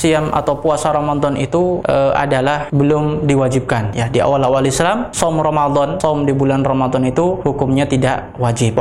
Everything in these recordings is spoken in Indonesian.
siam atau puasa Ramadan itu uh, adalah belum diwajibkan. Ya di awal-awal Islam som Ramadan som di bulan Ramadan itu hukumnya tidak wajib.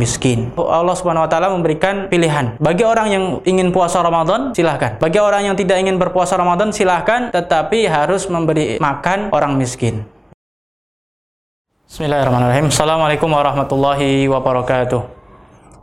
Miskin. Allah Subhanahu wa taala memberikan pilihan. Bagi orang yang ingin puasa Ramadan silahkan. Bagi orang yang tidak ingin berpuasa Ramadan silahkan. Tetapi harus memberi makan orang miskin. Bismillahirrahmanirrahim. Assalamualaikum warahmatullahi wabarakatuh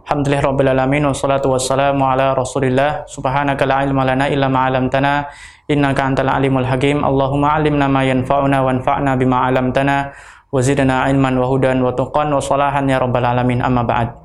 Alhamdulillah Rabbil Alamin Wassalatu wassalamu ala Rasulillah. Subhanaka la ilma lana illa ma'alamtana Innaka antal alimul hakim. Allahumma alimna ma yanfa'una wanfa'na bima alamtana Wazidana ilman wa hudan wa tuqan wa ya Rabbal Alamin. Amma ba'd.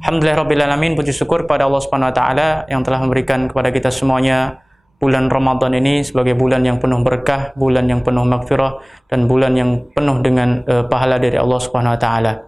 Alhamdulillah Rabbil Alamin Puji syukur pada Allah Subhanahu Wa Ta'ala Yang telah memberikan kepada kita semuanya Bulan Ramadan ini sebagai bulan yang penuh berkah Bulan yang penuh makfirah Dan bulan yang penuh dengan uh, pahala dari Allah Subhanahu Wa Ta'ala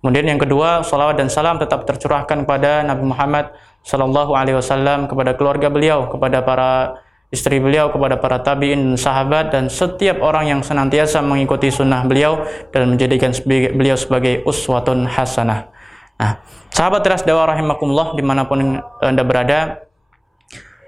Kemudian yang kedua, salawat dan salam tetap tercurahkan kepada Nabi Muhammad Sallallahu Alaihi Wasallam, kepada keluarga beliau, kepada para istri beliau, kepada para tabiin, sahabat, dan setiap orang yang senantiasa mengikuti sunnah beliau dan menjadikan beliau sebagai uswatun hasanah. Nah, sahabat teras dakwah rahimakumullah di mana pun anda berada,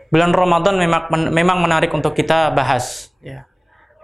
bulan Ramadan memang memang menarik untuk kita bahas. Ya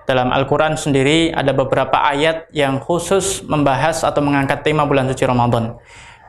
dalam Al-Quran sendiri ada beberapa ayat yang khusus membahas atau mengangkat tema bulan suci Ramadan.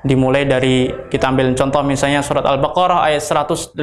Dimulai dari, kita ambil contoh misalnya surat Al-Baqarah ayat 183,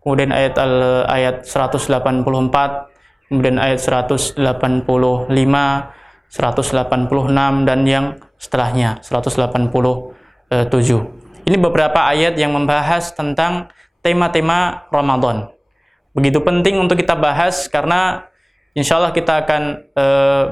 kemudian ayat al, ayat 184, kemudian ayat 185, 186, dan yang setelahnya, 187. Ini beberapa ayat yang membahas tentang tema-tema Ramadan. Begitu penting untuk kita bahas karena Insya Allah kita akan e,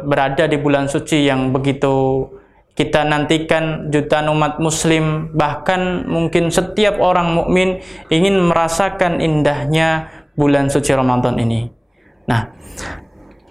berada di bulan suci yang begitu kita nantikan jutaan umat muslim bahkan mungkin setiap orang mukmin ingin merasakan indahnya bulan suci Ramadan ini. Nah,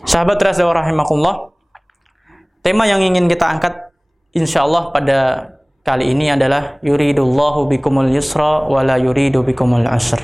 sahabat rasa rahimakumullah, tema yang ingin kita angkat insya Allah pada kali ini adalah yuridullahu bikumul yusra wa la yuridu bikumul asr.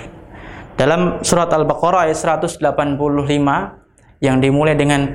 Dalam surat Al-Baqarah ayat 185 yang dimulai dengan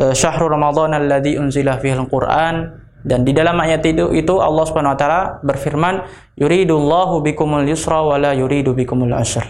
uh, syahrul Ramadan alladzi unzila fihi al-Qur'an dan di dalam ayat itu itu Allah Subhanahu wa taala berfirman yuridullahu bikumul yusra wa la yuridu bikumul usra.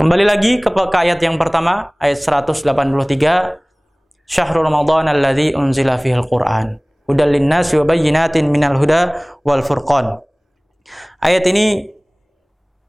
Kembali lagi ke, ke ayat yang pertama ayat 183 syahrul Ramadan alladzi unzila fihi al-Qur'an hudal linnasi wa bayyinatin minal huda wal furqan. Ayat ini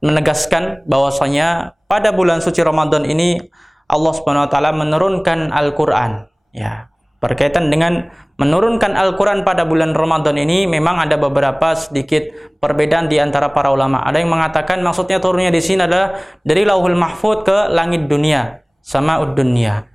menegaskan bahwasanya pada bulan suci Ramadan ini Allah Subhanahu wa taala menurunkan Al-Qur'an. Ya. Berkaitan dengan menurunkan Al-Qur'an pada bulan Ramadan ini memang ada beberapa sedikit perbedaan di antara para ulama. Ada yang mengatakan maksudnya turunnya di sini adalah dari Lauhul Mahfud ke langit dunia, sama dunia.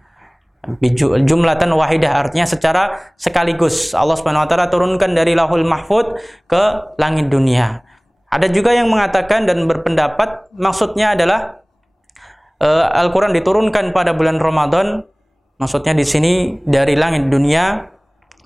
Jumlatan wahidah artinya secara sekaligus Allah Subhanahu wa taala turunkan dari Lauhul Mahfud ke langit dunia. Ada juga yang mengatakan dan berpendapat maksudnya adalah uh, Al-Quran diturunkan pada bulan Ramadan, maksudnya di sini dari langit dunia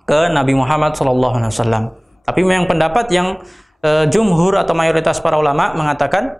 ke Nabi Muhammad SAW. Tapi memang pendapat yang uh, jumhur atau mayoritas para ulama mengatakan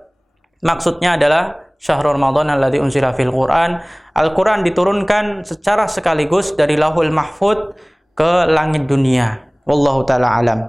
maksudnya adalah syahrul Ramadan alladzi unzila fil Quran. Al-Quran diturunkan secara sekaligus dari Lahul Mahfud ke langit dunia. Wallahu taala alam.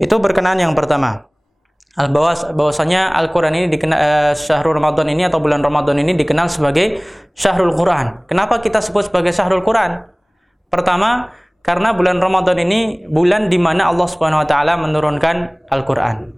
Itu berkenaan yang pertama bahwa bahwasanya Al-Qur'an ini dikenal uh, Syahrul Ramadan ini atau bulan Ramadan ini dikenal sebagai Syahrul Quran. Kenapa kita sebut sebagai Syahrul Quran? Pertama, karena bulan Ramadan ini bulan di mana Allah Subhanahu wa taala menurunkan Al-Qur'an.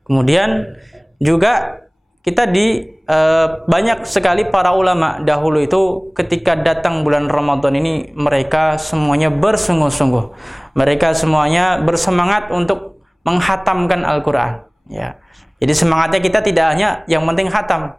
Kemudian juga kita di uh, banyak sekali para ulama dahulu itu ketika datang bulan Ramadan ini mereka semuanya bersungguh-sungguh. Mereka semuanya bersemangat untuk menghatamkan Al-Qur'an Ya. Jadi semangatnya kita tidak hanya yang penting hatam.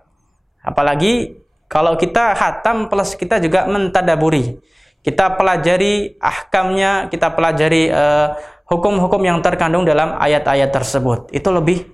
Apalagi kalau kita hatam plus kita juga mentadaburi. Kita pelajari ahkamnya, kita pelajari uh, hukum-hukum yang terkandung dalam ayat-ayat tersebut. Itu lebih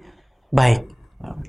baik.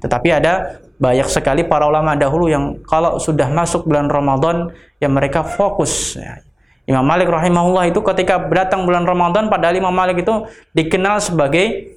Tetapi ada banyak sekali para ulama dahulu yang kalau sudah masuk bulan Ramadan yang mereka fokus ya. Imam Malik rahimahullah itu ketika datang bulan Ramadan padahal Imam Malik itu dikenal sebagai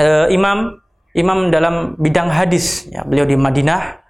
uh, imam imam dalam bidang hadis ya beliau di Madinah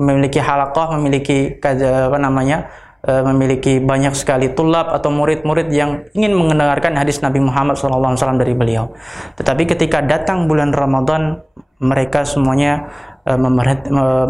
memiliki halakoh memiliki apa namanya e, memiliki banyak sekali tulab atau murid-murid yang ingin mendengarkan hadis Nabi Muhammad SAW dari beliau. Tetapi ketika datang bulan Ramadan, mereka semuanya e,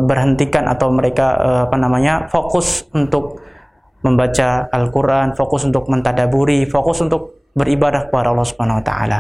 berhentikan atau mereka e, apa namanya fokus untuk membaca Al-Quran, fokus untuk mentadaburi, fokus untuk beribadah kepada Allah Subhanahu wa taala.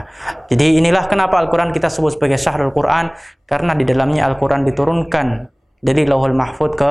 Jadi inilah kenapa Al-Qur'an kita sebut sebagai Syahrul Quran karena di dalamnya Al-Qur'an diturunkan dari Lauhul Mahfud ke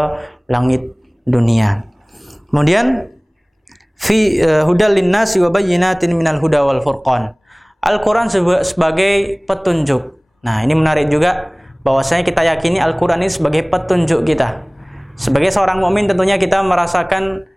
langit dunia. Kemudian fi uh, hudal linnasi wa bayyinatin minal huda wal furqan. Al-Qur'an sebagai petunjuk. Nah, ini menarik juga bahwasanya kita yakini Al-Qur'an ini sebagai petunjuk kita. Sebagai seorang mukmin tentunya kita merasakan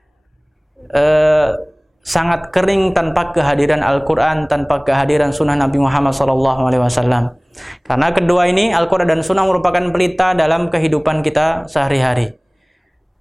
uh, sangat kering tanpa kehadiran Al-Quran, tanpa kehadiran Sunnah Nabi Muhammad SAW. Karena kedua ini, Al-Quran dan Sunnah merupakan pelita dalam kehidupan kita sehari-hari.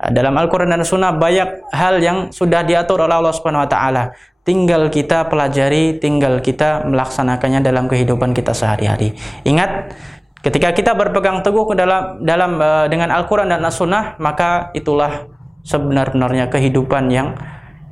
Dalam Al-Quran dan Sunnah banyak hal yang sudah diatur oleh Allah Subhanahu Wa Taala. Tinggal kita pelajari, tinggal kita melaksanakannya dalam kehidupan kita sehari-hari. Ingat, ketika kita berpegang teguh dalam dalam uh, dengan Al-Quran dan As-Sunnah, maka itulah sebenar-benarnya kehidupan yang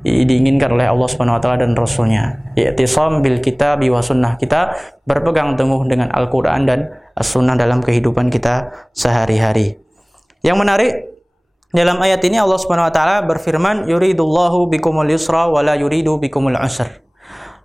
diinginkan oleh Allah Subhanahu wa taala dan rasulnya. I'tisam bil kitab wa sunnah. Kita berpegang teguh dengan Al-Qur'an dan As-Sunnah dalam kehidupan kita sehari-hari. Yang menarik dalam ayat ini Allah Subhanahu wa taala berfirman, "Yuridullahu bikumul yusra wa la yuridu bikumul usr."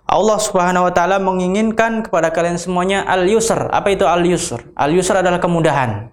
Allah Subhanahu wa taala menginginkan kepada kalian semuanya al-yusr. Apa itu al-yusr? Al-yusr adalah kemudahan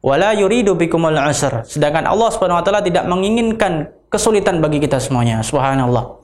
wala yuridu bikumul usr. Sedangkan Allah Subhanahu wa taala tidak menginginkan kesulitan bagi kita semuanya. Subhanallah.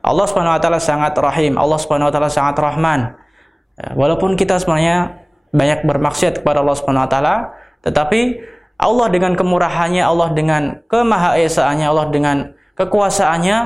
Allah Subhanahu wa taala sangat rahim, Allah Subhanahu wa taala sangat rahman. Ya, walaupun kita semuanya banyak bermaksiat kepada Allah Subhanahu wa taala, tetapi Allah dengan kemurahannya, Allah dengan kemahaesaannya, Allah dengan kekuasaannya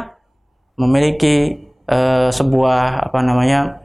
memiliki uh, sebuah apa namanya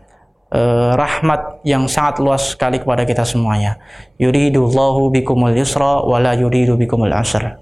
uh, rahmat yang sangat luas sekali kepada kita semuanya. Yuridullahu bikumul yusra wala yuridu bikumul asr.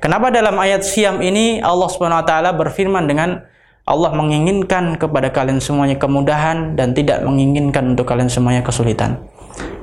Kenapa dalam ayat siam ini Allah Subhanahu wa taala berfirman dengan Allah menginginkan kepada kalian semuanya kemudahan dan tidak menginginkan untuk kalian semuanya kesulitan.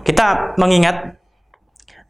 Kita mengingat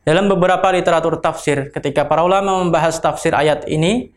dalam beberapa literatur tafsir ketika para ulama membahas tafsir ayat ini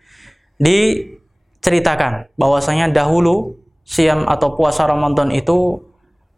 diceritakan bahwasanya dahulu siam atau puasa Ramadan itu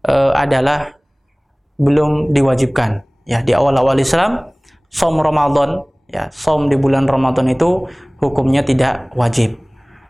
uh, adalah belum diwajibkan. Ya, di awal-awal Islam, som Ramadan, ya, som di bulan Ramadan itu hukumnya tidak wajib.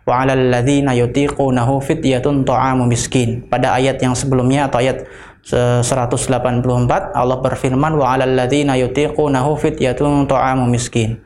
Wa 'alal ladzina yutiqunahu fidyatun ta'amu miskin. Pada ayat yang sebelumnya atau ayat 184 Allah berfirman wa 'alal ladzina yutiqunahu fidyatun ta'amu miskin.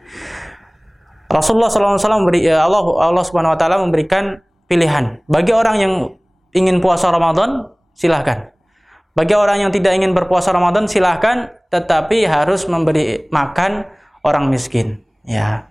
Rasulullah SAW memberi ya Allah Allah Subhanahu wa taala memberikan pilihan bagi orang yang ingin puasa Ramadan silahkan bagi orang yang tidak ingin berpuasa Ramadan silahkan tetapi harus memberi makan orang miskin. Ya.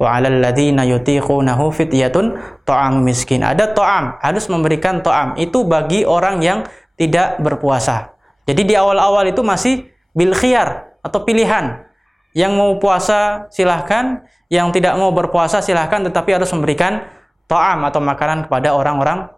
Wa 'alal ladzina yutiqunahu fidyatun ta'am miskin. Ada ta'am, harus memberikan ta'am. Itu bagi orang yang tidak berpuasa. Jadi di awal-awal itu masih bil khiyar atau pilihan. Yang mau puasa silahkan, yang tidak mau berpuasa silahkan tetapi harus memberikan ta'am atau makanan kepada orang-orang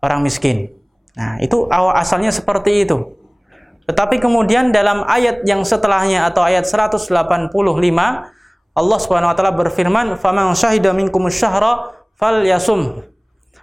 orang miskin. Nah, itu awal asalnya seperti itu. Tetapi kemudian dalam ayat yang setelahnya atau ayat 185 Allah Subhanahu wa taala berfirman, "Faman syahida minkum syahra falyasum."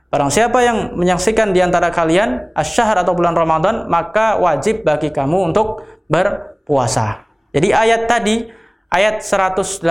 Barang siapa yang menyaksikan di antara kalian asy-syahr atau bulan Ramadan, maka wajib bagi kamu untuk berpuasa. Jadi ayat tadi ayat 184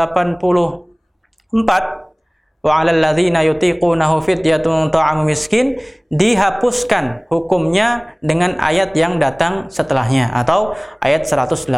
wa 'alal ladzina yutiqunahu fidyatun ta'amu miskin dihapuskan hukumnya dengan ayat yang datang setelahnya atau ayat 185.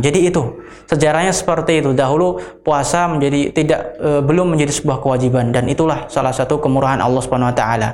Jadi itu sejarahnya seperti itu. Dahulu puasa menjadi tidak e, belum menjadi sebuah kewajiban dan itulah salah satu kemurahan Allah Subhanahu wa taala.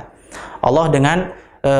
Allah dengan e,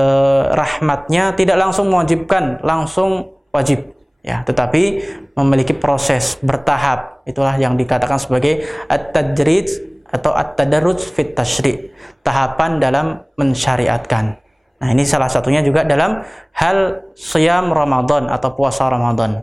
rahmatnya tidak langsung mewajibkan, langsung wajib ya, tetapi memiliki proses bertahap. Itulah yang dikatakan sebagai at-tajrid atau at-tadarruj fit tashri' tahapan dalam mensyariatkan. Nah, ini salah satunya juga dalam hal siam Ramadan atau puasa Ramadan.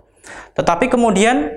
Tetapi kemudian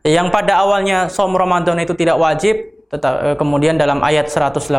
yang pada awalnya som Ramadan itu tidak wajib, tetap eh, kemudian dalam ayat 185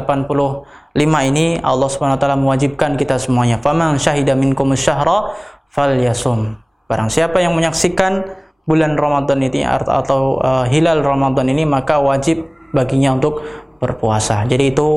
ini Allah Subhanahu wa taala mewajibkan kita semuanya. Faman syahida minkum syahra falyasum. Barang siapa yang menyaksikan bulan Ramadan ini atau uh, hilal Ramadan ini maka wajib baginya untuk berpuasa. Jadi itu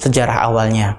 sejarah awalnya.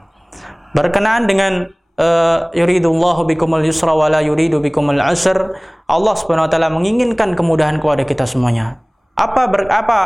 Berkenaan dengan uh, bikumul yusra wa la yuridu bikumul usr, Allah Subhanahu wa taala menginginkan kemudahan kepada kita semuanya. Apa ber, apa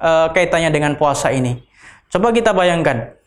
uh, kaitannya dengan puasa ini? Coba kita bayangkan.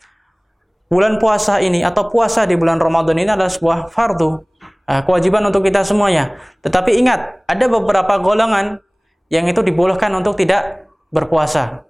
Bulan puasa ini atau puasa di bulan Ramadan ini adalah sebuah fardu, uh, kewajiban untuk kita semuanya. Tetapi ingat, ada beberapa golongan yang itu dibolehkan untuk tidak berpuasa.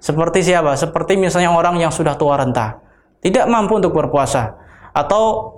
Seperti siapa? Seperti misalnya orang yang sudah tua renta, tidak mampu untuk berpuasa, atau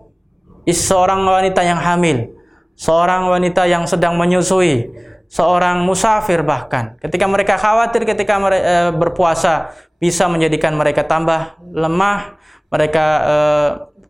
seorang wanita yang hamil, seorang wanita yang sedang menyusui, seorang musafir bahkan. Ketika mereka khawatir ketika mereka e, berpuasa bisa menjadikan mereka tambah lemah, mereka e,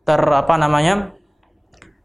ter apa namanya?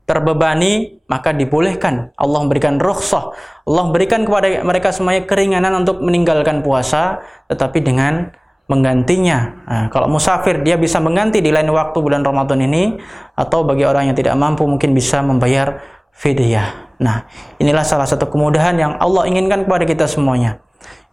Terbebani, maka dibolehkan. Allah memberikan rukhsah. Allah berikan kepada mereka semuanya keringanan untuk meninggalkan puasa, tetapi dengan menggantinya. Nah, kalau musafir dia bisa mengganti di lain waktu bulan Ramadan ini atau bagi orang yang tidak mampu mungkin bisa membayar fidyah. Nah, inilah salah satu kemudahan yang Allah inginkan kepada kita semuanya.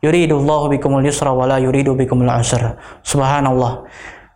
Yuridullahu bikumul yusra wa la yuridu bikumul usra. Subhanallah.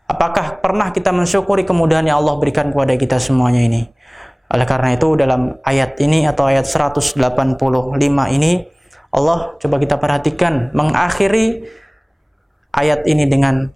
Apakah pernah kita mensyukuri kemudahan yang Allah berikan kepada kita semuanya ini? Oleh karena itu dalam ayat ini atau ayat 185 ini Allah coba kita perhatikan mengakhiri ayat ini dengan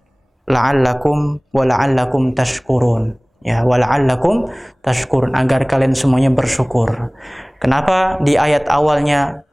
la'allakum wa la'allakum tashkurun ya wa la'allakum tashkurun agar kalian semuanya bersyukur. Kenapa di ayat awalnya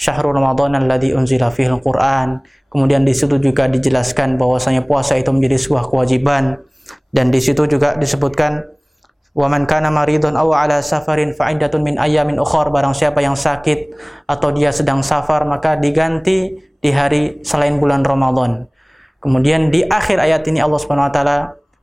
syahrul ramadan alladzi unzila fihi quran kemudian di situ juga dijelaskan bahwasanya puasa itu menjadi sebuah kewajiban dan di situ juga disebutkan Wa man kana maridun aw ala safarin fa iddatun min ayamin ukhra barang siapa yang sakit atau dia sedang safar maka diganti di hari selain bulan Ramadan. Kemudian di akhir ayat ini Allah Subhanahu wa taala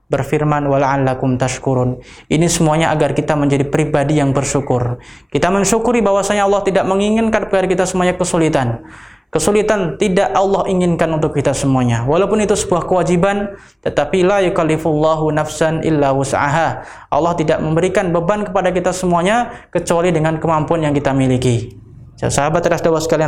berfirman wala'allakum tashkurun. Ini semuanya agar kita menjadi pribadi yang bersyukur. Kita mensyukuri bahwasanya Allah tidak menginginkan kepada kita semuanya kesulitan. Kesulitan tidak Allah inginkan untuk kita semuanya. Walaupun itu sebuah kewajiban, tetapi la yukallifullahu nafsan illa wus'aha. Allah tidak memberikan beban kepada kita semuanya kecuali dengan kemampuan yang kita miliki. Ya, sahabat terhadap sekalian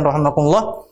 rahimakumullah.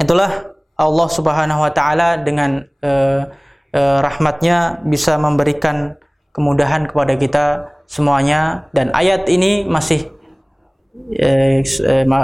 Itulah Allah Subhanahu wa taala dengan uh, uh, rahmatnya bisa memberikan kemudahan kepada kita semuanya dan ayat ini masih uh,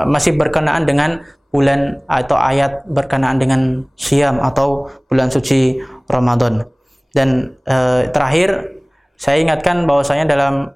masih berkenaan dengan bulan atau ayat berkenaan dengan siam atau bulan suci Ramadan. Dan e, terakhir saya ingatkan bahwasanya dalam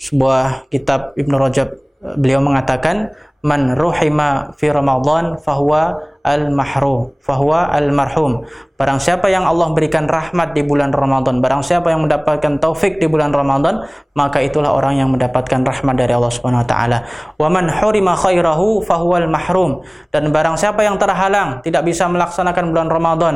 sebuah kitab Ibnu Rajab beliau mengatakan man ruhima fi Ramadan fahuwa al-mahrum fahuwa al-marhum. Barang siapa yang Allah berikan rahmat di bulan Ramadan barang siapa yang mendapatkan taufik di bulan Ramadan maka itulah orang yang mendapatkan rahmat dari Allah Subhanahu wa taala. Wa man hurima khairahu fahuwa al-mahrum. Dan barang siapa yang terhalang tidak bisa melaksanakan bulan Ramadan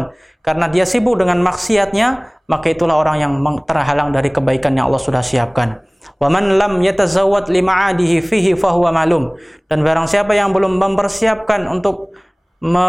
karena dia sibuk dengan maksiatnya maka itulah orang yang terhalang dari kebaikan yang Allah sudah siapkan. Wa man lam yatazawwad lima'adihi fihi fahuwa malum. Dan barang siapa yang belum mempersiapkan untuk me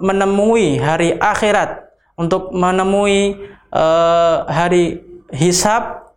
menemui hari akhirat, untuk menemui uh, hari hisab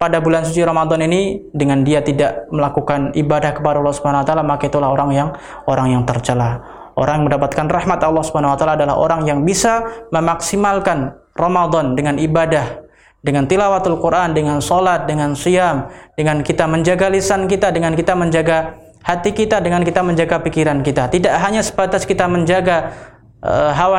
pada bulan suci Ramadan ini dengan dia tidak melakukan ibadah kepada Allah Subhanahu wa taala maka itulah orang yang orang yang tercela. Orang yang mendapatkan rahmat Allah Subhanahu wa taala adalah orang yang bisa memaksimalkan Ramadan dengan ibadah dengan tilawatul Quran, dengan solat, dengan siam, dengan kita menjaga lisan kita, dengan kita menjaga hati kita, dengan kita menjaga pikiran kita. Tidak hanya sebatas kita menjaga uh, hawa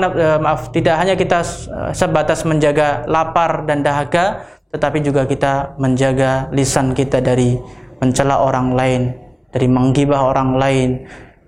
uh, maaf, tidak hanya kita uh, sebatas menjaga lapar dan dahaga, tetapi juga kita menjaga lisan kita dari mencela orang lain, dari menggibah orang lain,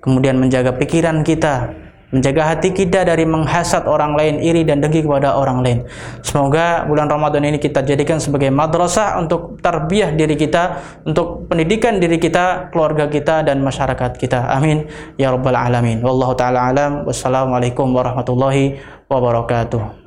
kemudian menjaga pikiran kita menjaga hati kita dari menghasat orang lain, iri dan dengki kepada orang lain. Semoga bulan Ramadan ini kita jadikan sebagai madrasah untuk tarbiyah diri kita, untuk pendidikan diri kita, keluarga kita dan masyarakat kita. Amin ya rabbal alamin. Wallahu taala alam. Wassalamualaikum warahmatullahi wabarakatuh.